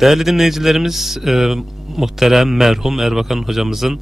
Değerli dinleyicilerimiz, e, muhterem merhum Erbakan hocamızın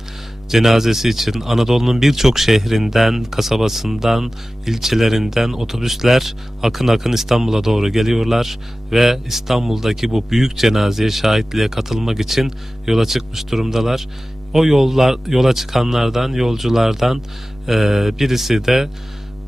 cenazesi için Anadolu'nun birçok şehrinden, kasabasından, ilçelerinden otobüsler akın akın İstanbul'a doğru geliyorlar ve İstanbul'daki bu büyük cenazeye şahitliğe katılmak için yola çıkmış durumdalar. O yollar yola çıkanlardan, yolculardan e, birisi de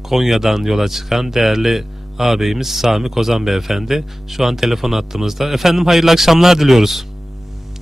Konya'dan yola çıkan değerli ağabeyimiz Sami Kozan Beyefendi. Şu an telefon attığımızda. Efendim hayırlı akşamlar diliyoruz.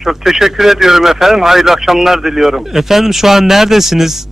Çok teşekkür ediyorum efendim. Hayırlı akşamlar diliyorum. Efendim şu an neredesiniz?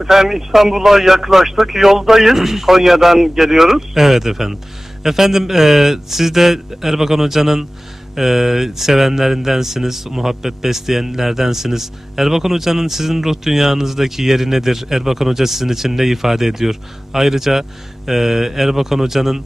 Efendim İstanbul'a yaklaştık. Yoldayız. Konya'dan geliyoruz. Evet efendim. Efendim e, siz de Erbakan Hoca'nın e, sevenlerindensiniz, muhabbet besleyenlerdensiniz. Erbakan Hoca'nın sizin ruh dünyanızdaki yeri nedir? Erbakan Hoca sizin için ne ifade ediyor? Ayrıca e, Erbakan Hoca'nın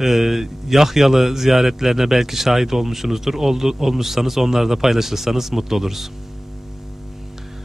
e, Yahyalı ziyaretlerine belki şahit olmuşsunuzdur. Oldu, olmuşsanız onları da paylaşırsanız mutlu oluruz.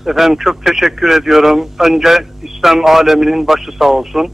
Efendim çok teşekkür ediyorum. Önce İslam aleminin başı sağ olsun.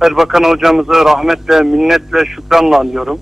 Erbakan hocamızı rahmetle, minnetle, şükranla anıyorum.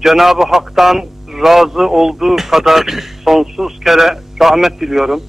Cenab-ı Hak'tan razı olduğu kadar sonsuz kere rahmet diliyorum.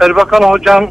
Erbakan hocam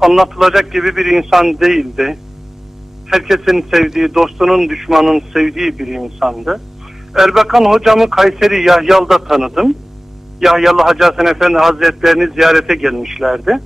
anlatılacak gibi bir insan değildi. Herkesin sevdiği, dostunun, düşmanın sevdiği bir insandı. Erbakan hocamı Kayseri Yahyal'da tanıdım. Yahyalı Hacı Hasan Efendi Hazretlerini ziyarete gelmişlerdi.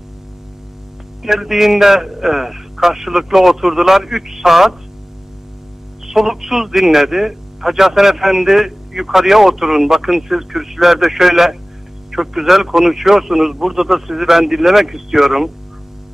Geldiğinde e, karşılıklı oturdular. 3 saat soluksuz dinledi. Hacı Hasan Efendi yukarıya oturun. Bakın siz kürsülerde şöyle çok güzel konuşuyorsunuz. Burada da sizi ben dinlemek istiyorum.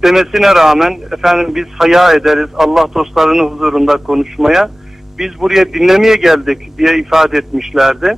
Demesine rağmen efendim biz haya ederiz Allah dostlarının huzurunda konuşmaya. Biz buraya dinlemeye geldik diye ifade etmişlerdi.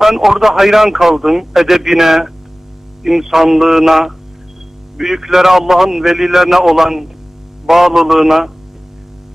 Ben orada hayran kaldım edebine, insanlığına, büyüklere Allah'ın velilerine olan bağlılığına.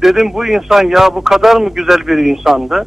Dedim bu insan ya bu kadar mı güzel bir insandı?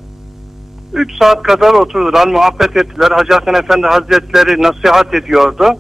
3 saat kadar oturdular, muhabbet ettiler. Hacı Hasan Efendi Hazretleri nasihat ediyordu.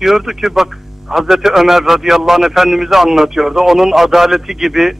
Diyordu ki bak Hazreti Ömer radıyallahu anh Efendimiz'i anlatıyordu. Onun adaleti gibi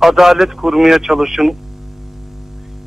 adalet kurmaya çalışın.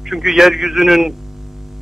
Çünkü yeryüzünün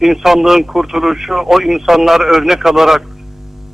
insanlığın kurtuluşu o insanlar örnek alarak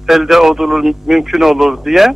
elde olur, mümkün olur diye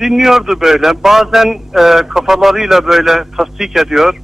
dinliyordu böyle. Bazen e, kafalarıyla böyle tasdik ediyor.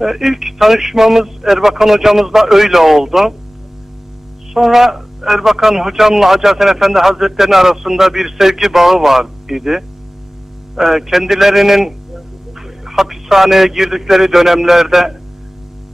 E, ilk tanışmamız Erbakan hocamızla öyle oldu. Sonra Erbakan hocamla Hacı Hasan Efendi Hazretleri'nin arasında bir sevgi bağı var idi. E, kendilerinin hapishaneye girdikleri dönemlerde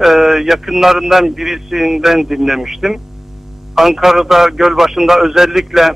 e, yakınlarından birisinden dinlemiştim. Ankara'da Gölbaşı'nda özellikle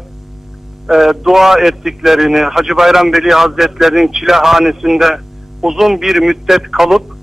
e, dua ettiklerini, Hacı Bayram Veli Hazretleri'nin çilehanesinde uzun bir müddet kalıp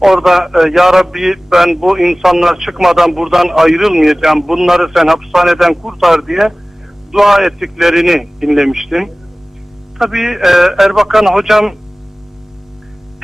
orada e, Ya Rabbi ben bu insanlar çıkmadan buradan ayrılmayacağım, bunları sen hapishaneden kurtar diye dua ettiklerini dinlemiştim. Tabii e, Erbakan hocam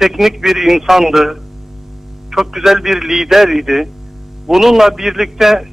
teknik bir insandı, çok güzel bir lider idi. Bununla birlikte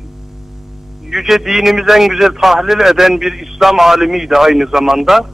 yüce dinimiz en güzel tahlil eden bir İslam alimiydi aynı zamanda.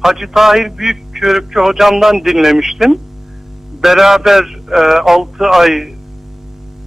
Hacı Tahir Büyük Körükçü hocamdan dinlemiştim. Beraber 6 ay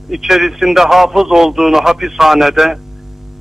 içerisinde hafız olduğunu hapishanede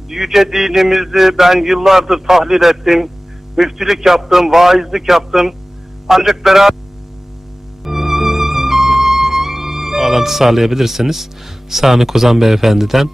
yüce dinimizi ben yıllardır tahlil ettim. Müftülük yaptım, vaizlik yaptım. Ancak beraber Bağlantı sağlayabilirseniz Sami Kozan Beyefendi'den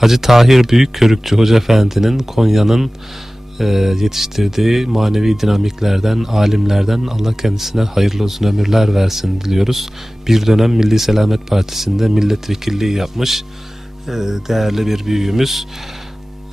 Hacı Tahir Büyük Körükçü Hoca Efendi'nin Konya'nın e, yetiştirdiği manevi dinamiklerden, alimlerden Allah kendisine hayırlı uzun ömürler versin diliyoruz. Bir dönem Milli Selamet Partisi'nde milletvekilliği yapmış e, değerli bir büyüğümüz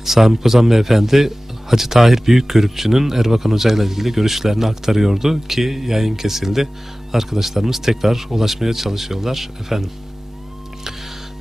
Sami Kozan Beyefendi Hacı Tahir Büyük Körükçü'nün Erbakan Hoca ile ilgili görüşlerini aktarıyordu ki yayın kesildi. Arkadaşlarımız tekrar ulaşmaya çalışıyorlar efendim.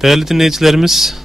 Değerli dinleyicilerimiz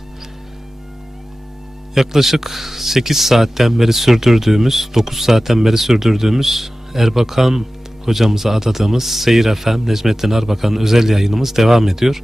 yaklaşık 8 saatten beri sürdürdüğümüz 9 saatten beri sürdürdüğümüz Erbakan hocamıza adadığımız Seyir FM Necmettin Erbakan özel yayınımız devam ediyor.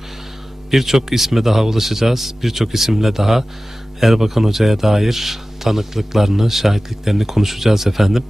Birçok isme daha ulaşacağız. Birçok isimle daha Erbakan Hoca'ya dair tanıklıklarını, şahitliklerini konuşacağız efendim.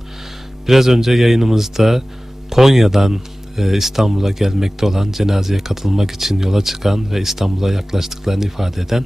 Biraz önce yayınımızda Konya'dan e, İstanbul'a gelmekte olan, cenazeye katılmak için yola çıkan ve İstanbul'a yaklaştıklarını ifade eden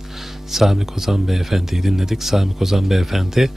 Sami Kozan Beyefendi'yi dinledik. Sami Kozan Beyefendi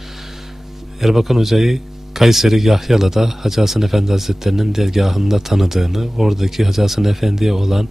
Erbakan Hoca'yı Kayseri Yahyalı'da Hacı Hasan Efendi Hazretleri'nin dergahında tanıdığını, oradaki Hacı Hasan Efendi'ye olan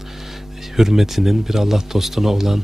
hürmetinin, bir Allah dostuna olan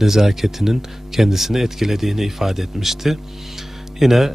nezaketinin kendisini etkilediğini ifade etmişti. Yine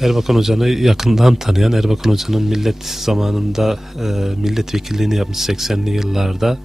Erbakan Hoca'nı yakından tanıyan, Erbakan Hoca'nın millet zamanında e, milletvekilliğini yapmış 80'li yıllarda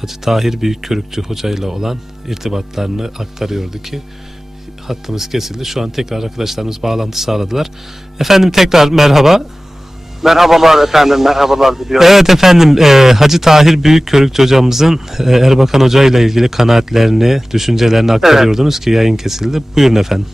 Hacı Tahir Büyükkörükçü Hoca ile olan irtibatlarını aktarıyordu ki hattımız kesildi. Şu an tekrar arkadaşlarımız bağlantı sağladılar. Efendim tekrar merhaba. Merhabalar efendim, merhabalar diliyorum. Evet efendim e, Hacı Tahir Büyükkörükçü hocamızın e, Erbakan Hoca ile ilgili kanaatlerini, düşüncelerini aktarıyordunuz ki yayın kesildi. Buyurun efendim.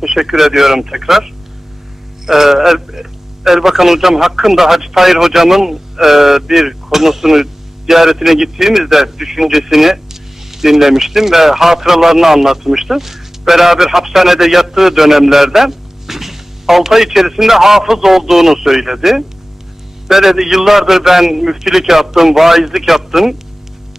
Teşekkür ediyorum tekrar. Ee, er, Erbakan Hocam hakkında Hacı Tahir Hocam'ın e, bir konusunu ziyaretine gittiğimizde düşüncesini dinlemiştim ve hatıralarını anlatmıştı. Beraber hapishanede yattığı dönemlerde 6 ay içerisinde hafız olduğunu söyledi. Ve dedi yıllardır ben müftülük yaptım, vaizlik yaptım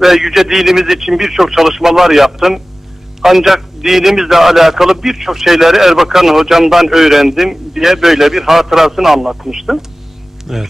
ve yüce dinimiz için birçok çalışmalar yaptım. Ancak dinimizle alakalı birçok şeyleri Erbakan hocamdan öğrendim diye böyle bir hatırasını anlatmıştı. Evet.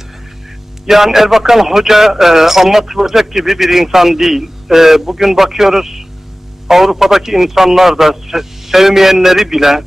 Yani Erbakan Hoca e, anlatılacak gibi bir insan değil. E, bugün bakıyoruz Avrupa'daki insanlar da se- sevmeyenleri bile,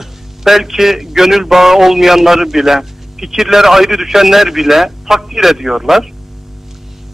belki gönül bağı olmayanları bile, fikirleri ayrı düşenler bile takdir ediyorlar.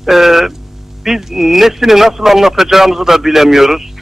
E, biz nesini nasıl anlatacağımızı da bilemiyoruz.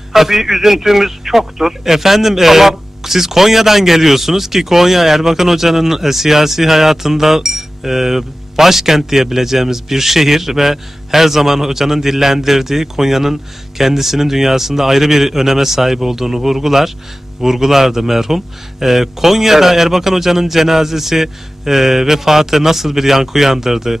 Tabii üzüntümüz çoktur. Efendim e, Ama- siz Konya'dan geliyorsunuz ki Konya Erbakan Hoca'nın e, siyasi hayatında e, başkent diyebileceğimiz bir şehir ve her zaman hocanın dillendirdiği Konya'nın kendisinin dünyasında ayrı bir öneme sahip olduğunu vurgular. Vurgulardı merhum. E, Konya'da Evet. Erbakan Hoca'nın cenazesi e, vefatı nasıl bir yankı uyandırdı?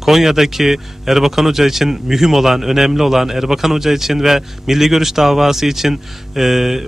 Konya'daki Erbakan Hoca için mühim olan, önemli olan, Erbakan Hoca için ve Milli Görüş davası için e,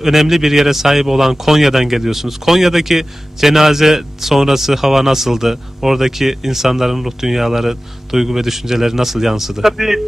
önemli bir yere sahip olan Konya'dan geliyorsunuz. Konya'daki cenaze sonrası hava nasıldı? Oradaki insanların ruh dünyaları, duygu ve düşünceleri nasıl yansıdı? Tabii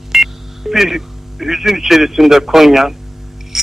bir hüzün içerisinde Konya.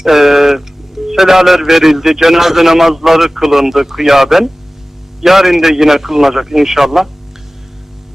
Ee, selaler verildi, cenaze namazları kılındı kıyaben. Yarın da yine kılınacak inşallah.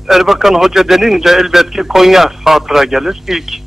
Erbakan Hoca denince elbette Konya hatıra gelir. İlk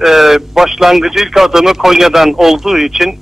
e, başlangıcı ilk adımı Konya'dan olduğu için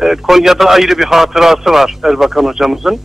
e, Konya'da ayrı bir hatırası var Erbakan hocamızın.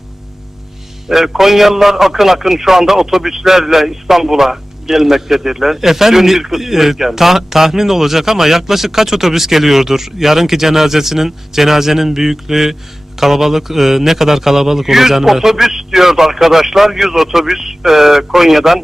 E, Konyalılar akın akın şu anda otobüslerle İstanbul'a gelmektedirler. Efendim e, geldi. ta- tahmin olacak ama yaklaşık kaç otobüs geliyordur? Yarınki cenazesinin cenazenin büyüklüğü kalabalık e, ne kadar kalabalık 100 olacağını otobüs diyoruz arkadaşlar. 100 otobüs e, Konya'dan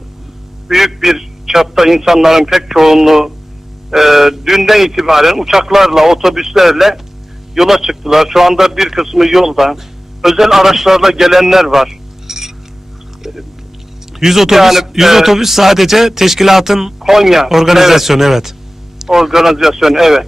büyük bir çapta insanların pek çoğunluğu e, dünden itibaren uçaklarla, otobüslerle yola çıktılar. Şu anda bir kısmı yolda. Özel araçlarla gelenler var. 100 otobüs Yani, 100 e, otobüs sadece teşkilatın Konya organizasyonu evet. Evet, organizasyon evet.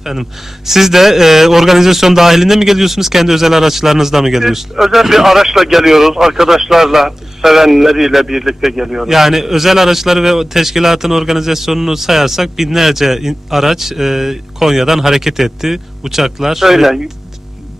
Efendim siz de e, organizasyon dahilinde mi geliyorsunuz kendi özel araçlarınızda mı Biz geliyorsunuz? özel bir araçla geliyoruz. Arkadaşlarla, sevenleriyle birlikte geliyoruz. Yani özel araçları ve teşkilatın organizasyonunu sayarsak binlerce in- araç e, Konya'dan hareket etti. Uçaklar Öyle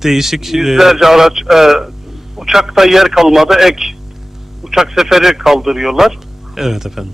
değişik e, yüzlerce araç e, uçakta yer kalmadı ek uçak seferi kaldırıyorlar. evet efendim.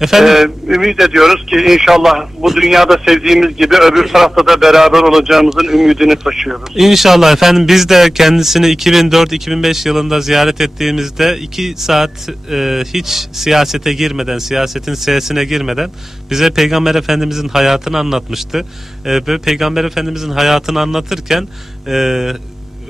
Efendim E, ümit ediyoruz ki inşallah bu dünyada sevdiğimiz gibi öbür tarafta da beraber olacağımızın ümidini taşıyoruz. İnşallah efendim biz de kendisini 2004-2005 yılında ziyaret ettiğimizde 2 saat e, hiç siyasete girmeden, siyasetin sesine girmeden bize Peygamber Efendimizin hayatını anlatmıştı. E, Peygamber Efendimizin hayatını anlatırken e,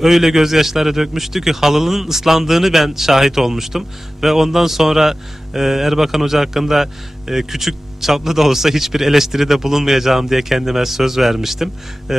öyle gözyaşları dökmüştü ki halının ıslandığını ben şahit olmuştum. Ve ondan sonra e, Erbakan Hoca hakkında e, küçük çaplı da olsa hiçbir eleştiride bulunmayacağım diye kendime söz vermiştim. E,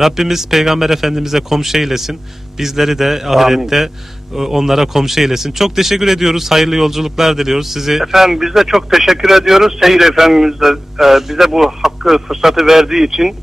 Rabbimiz Peygamber Efendimiz'e komşu eylesin. Bizleri de ahirette e, onlara komşu eylesin. Çok teşekkür ediyoruz. Hayırlı yolculuklar diliyoruz. Sizi Efendim biz de çok teşekkür ediyoruz. Seyir Efendimiz de e, bize bu hakkı fırsatı verdiği için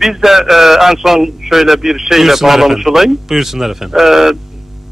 biz de e, en son şöyle bir şeyle Buyursunlar bağlamış efendim. olayım. buyursunlar efendim. Ee,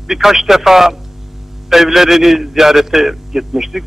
birkaç defa evlerini ziyarete gitmiştik.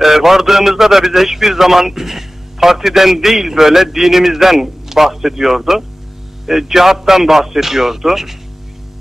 E, vardığımızda da bize hiçbir zaman partiden değil böyle dinimizden bahsediyordu. E, cihattan bahsediyordu.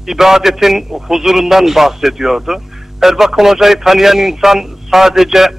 İbadetin huzurundan bahsediyordu. Erbakan Hoca'yı tanıyan insan sadece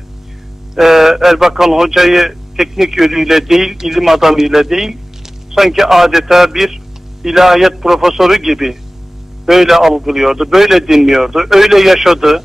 e, Erbakan Hoca'yı teknik yönüyle değil, ilim adamıyla değil, sanki adeta bir ilahiyat profesörü gibi böyle algılıyordu, böyle dinliyordu, öyle yaşadı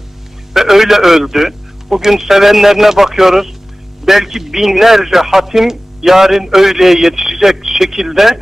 ve öyle öldü. Bugün sevenlerine bakıyoruz. Belki binlerce hatim yarın öğleye yetişecek şekilde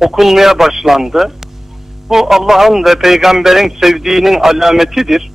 okunmaya başlandı. Bu Allah'ın ve peygamberin sevdiğinin alametidir.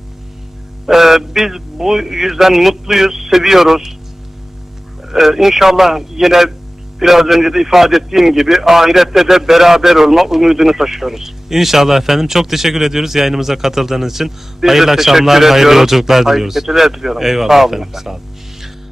Ee, biz bu yüzden mutluyuz, seviyoruz. Ee, inşallah yine biraz önce de ifade ettiğim gibi ahirette de beraber olma umudunu taşıyoruz. İnşallah efendim. Çok teşekkür ediyoruz yayınımıza katıldığınız için. Biz hayırlı akşamlar, hayırlı ediyoruz. yolculuklar Hayırlı diliyoruz. geceler diliyorum. Eyvallah Sağ olun efendim. efendim. Sağ olun.